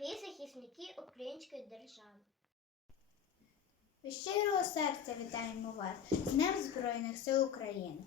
дорогі захисники української держави. Від щирого серця вітаємо вас з Днем Збройних сил України.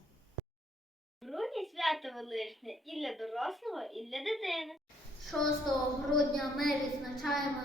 Грудні свято величне і для дорослого, і для дитини. 6 грудня ми відзначаємо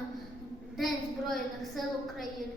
День Збройних сил України.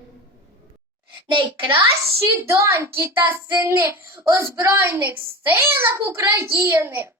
Найкращі доньки та сини у Збройних силах України.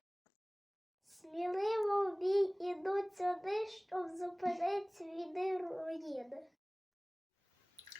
Сюди, щоб зупинити свіди руїни.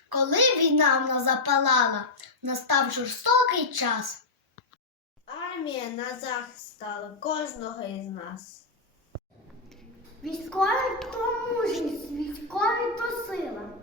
Коли війна в нас запалала, настав жорстокий час. Армія на захист стала кожного із нас. Військові то мужність, військові то сила.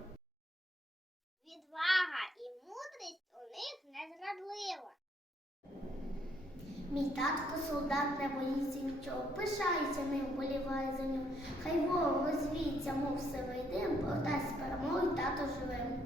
Мій татко солдат не боїться нічого, пишається ним, боліває за нього. Хай ворог розвіється, мов сивий дим, повертайся з перемогою тато живим.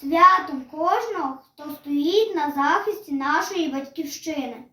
Святом кожного, хто стоїть на захисті нашої батьківщини.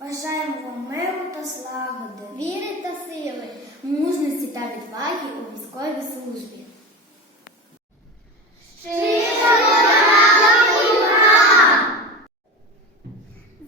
Бажаємо вам миру та злагоди, віри та сили, мужності та відваги у військовій службі.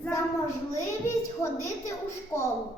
За можливість ходити у школу.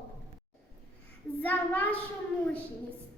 За вашу мужність.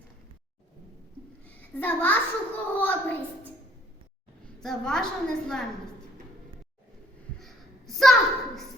За вашу хоробрість. За вашу незламність. Захист.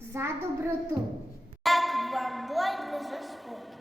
За доброту. Як вам боль за спокій?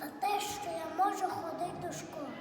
За те, що я можу ходити до школи.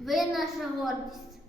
Ви наша гордість.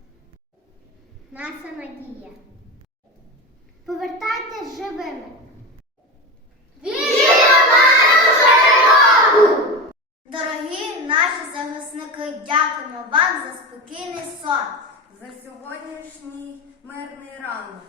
Наша надія. Повертайтесь живими. Дорогі наші захисники, за спокійний сон, за сьогоднішній мирний ранок,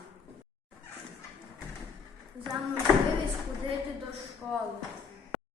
за можливість ходити до школи,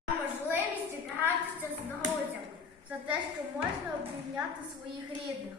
за можливість гратися з друзями, за те, що можна обійняти своїх рідних.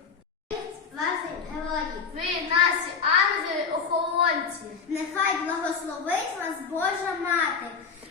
Ваші герої, ви наші ангели-охоронці. Нехай благословить вас Божа мати.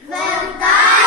Вертайтеся,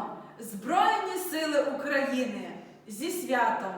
Вітаємо Збройні Сили України зі святом.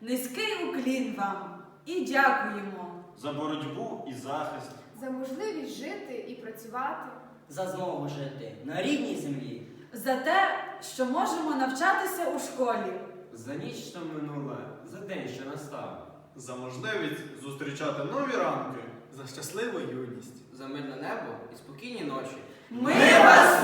Низький уклін вам і дякуємо. за боротьбу і захист. за можливість жити і працювати. за змогу жити на рідній землі. За те, що можемо навчатися у школі. За ніч, що минула, за день, що настав, за можливість зустрічати нові ранки, за щасливу юність. За мирне небо і спокійні ночі. Ми вас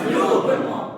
любимо!